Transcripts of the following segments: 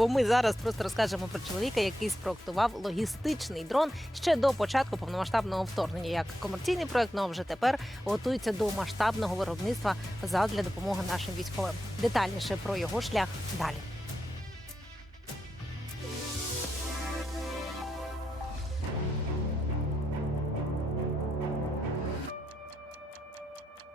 Бо ми зараз просто розкажемо про чоловіка, який спроектував логістичний дрон ще до початку повномасштабного вторгнення. Як комерційний проект, ну а вже тепер готується до масштабного виробництва задля допомоги нашим військовим. Детальніше про його шлях далі.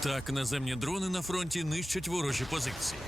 Так наземні дрони на фронті нищать ворожі позиції.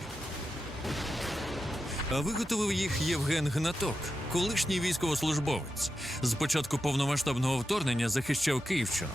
А виготовив їх Євген Гнаток, колишній військовослужбовець. З початку повномасштабного вторгнення захищав Київщину.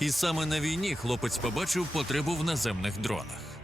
І саме на війні хлопець побачив потребу в наземних дронах.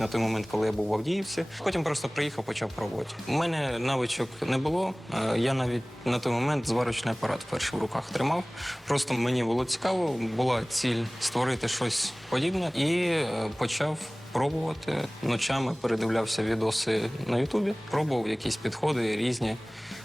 На той момент, коли я був в Авдіївці. Потім просто приїхав, почав пробувати. У мене навичок не було. Е, Я навіть на той момент зварочний апарат вперше в руках тримав. Просто мені було цікаво, була ціль створити щось подібне і е, почав. Пробувати ночами передивлявся відоси на Ютубі, пробував якісь підходи різні.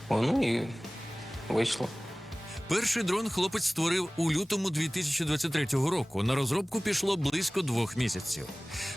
Ну і вийшло. Перший дрон хлопець створив у лютому 2023 року. На розробку пішло близько двох місяців.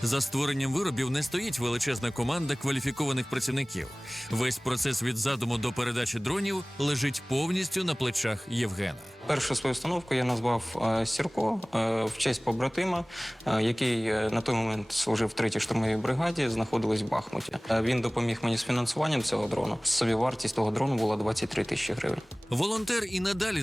За створенням виробів не стоїть величезна команда кваліфікованих працівників. Весь процес від задуму до передачі дронів лежить повністю на плечах Євгена. Першу свою установку я назвав е, Сірко е, в честь побратима, е, який на той момент служив в третій штурмовій бригаді, знаходились в Бахмуті. Він допоміг мені з фінансуванням цього дрону. Собівартість того дрону була 23 тисячі гривень. Волонтер і надалі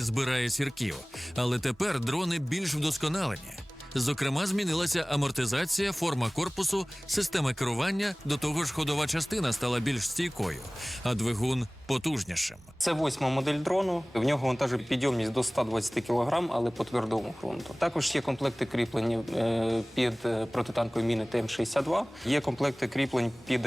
збирає сірків, але тепер дрони більш вдосконалені. Зокрема, змінилася амортизація, форма корпусу, система керування. До того ж, ходова частина стала більш стійкою, а двигун потужнішим. Це восьма модель дрону. В нього вантажопідйомність до 120 кг, але по твердому ґрунту. Також є комплекти кріплень е, під е, протитанкові міни ТМ-62. Є комплекти кріплень під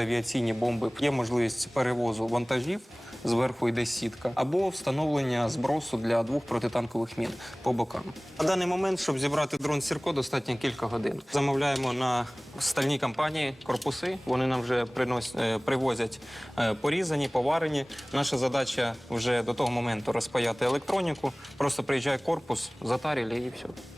авіаційні бомби. Є можливість перевозу вантажів. Зверху йде сітка або встановлення збросу для двох протитанкових мін по бокам. На даний момент, щоб зібрати дрон Сірко, достатньо кілька годин. Замовляємо на стальній компанії корпуси. Вони нам вже приносять, е, привозять е, порізані, поварені. Наша задача вже до того моменту розпаяти електроніку. Просто приїжджає корпус, затарили і все.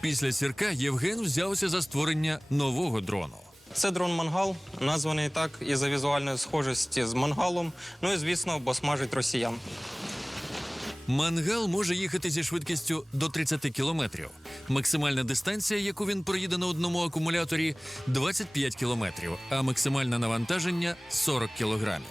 Після сірка Євген взявся за створення нового дрону. Це дрон мангал, названий так із-за візуальної схожості з мангалом. Ну і звісно, бо смажить росіян. Мангал може їхати зі швидкістю до 30 кілометрів. Максимальна дистанція, яку він проїде на одному акумуляторі, 25 кілометрів, а максимальне навантаження 40 кілограмів.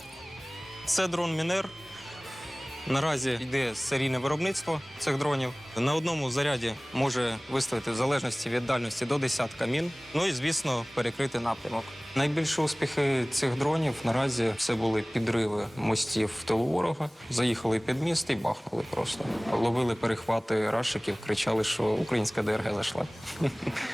Це дрон Мінер. Наразі йде серійне виробництво цих дронів. На одному заряді може виставити в залежності від дальності до десятка мін. Ну і звісно, перекрити напрямок. Найбільші успіхи цих дронів наразі це були підриви мостів в тилу ворога. Заїхали під міст і бахнули просто. Ловили перехвати рашиків, кричали, що українська ДРГ зайшла.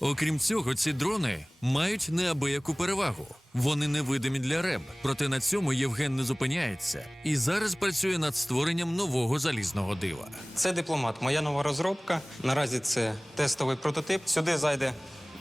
Окрім цього, ці дрони мають неабияку перевагу. Вони невидимі для РЕБ. Проте на цьому Євген не зупиняється і зараз працює над створенням нового залізного дива. Це дипломат, моя нова розробка. Наразі це тестовий прототип. Сюди зайде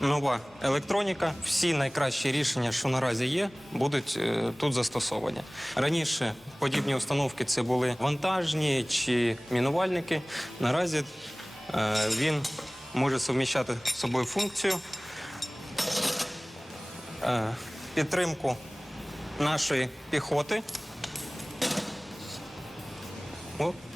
нова електроніка. Всі найкращі рішення, що наразі є, будуть е, тут застосовані. Раніше подібні установки це були вантажні чи мінувальники. Наразі е, він може суміщати з собою функцію. е, Підтримку нашої піхоти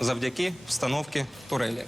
завдяки встановці турелі.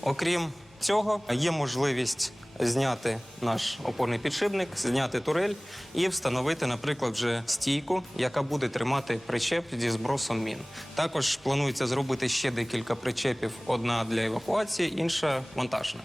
Окрім цього, є можливість зняти наш опорний підшипник, зняти турель і встановити, наприклад, вже стійку, яка буде тримати причеп зі збросом мін. Також планується зробити ще декілька причепів: одна для евакуації, інша вантажна.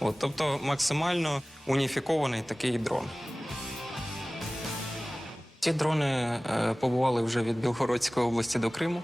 От, тобто максимально уніфікований такий дрон. Ці дрони е, побували вже від Білгородської області до Криму.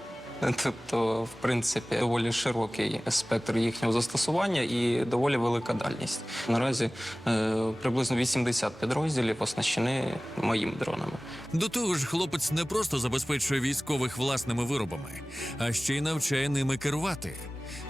Тобто, в принципі, доволі широкий спектр їхнього застосування і доволі велика дальність. Наразі е, приблизно 80 підрозділів оснащені моїми дронами. До того ж, хлопець не просто забезпечує військових власними виробами, а ще й навчає ними керувати.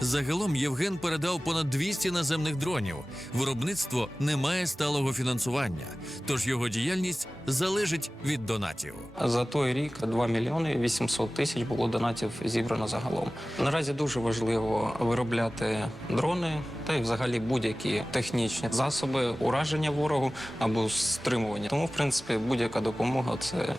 Загалом Євген передав понад 200 наземних дронів. Виробництво не має сталого фінансування, тож його діяльність залежить від донатів. За той рік 2 мільйони 800 тисяч було донатів зібрано загалом. Наразі дуже важливо виробляти дрони та й взагалі будь-які технічні засоби ураження ворогу або стримування. Тому, в принципі, будь-яка допомога це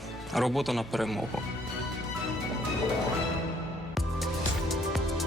робота на перемогу.